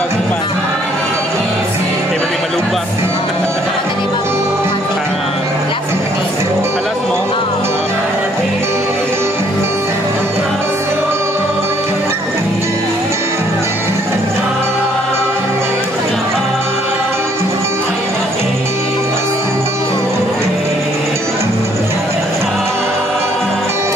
bagong pan. Everything malubak.